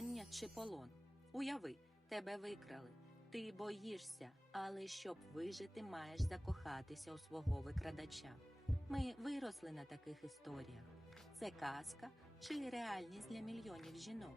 кохання чи полон. Уяви, тебе викрали. Ти боїшся, але щоб вижити, маєш закохатися у свого викрадача. Ми виросли на таких історіях. Це казка чи реальність для мільйонів жінок.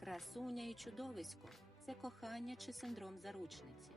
Красуня і чудовисько це кохання чи синдром заручниці.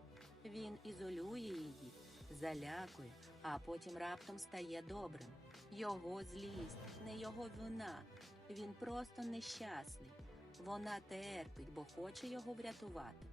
Він ізолює її, залякує, а потім раптом стає добрим. Його злість, не його вина. Він просто нещасний. Вона терпить, бо хоче його врятувати.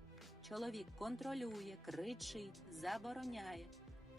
Чоловік контролює, кричить, забороняє.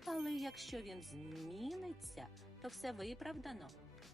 Але якщо він зміниться, то все виправдано.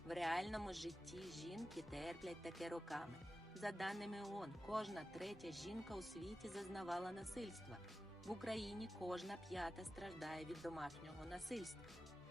В реальному житті жінки терплять таке роками. За даними ООН, кожна третя жінка у світі зазнавала насильства. В Україні кожна п'ята страждає від домашнього насильства.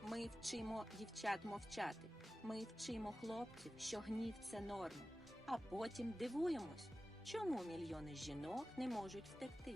Ми вчимо дівчат мовчати. Ми вчимо хлопців, що гнів це норма. А потім дивуємось, чому мільйони жінок не можуть втекти.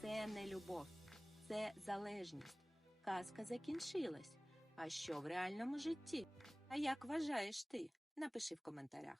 Це не любов, це залежність. Казка закінчилась. А що в реальному житті? А як вважаєш ти? Напиши в коментарях.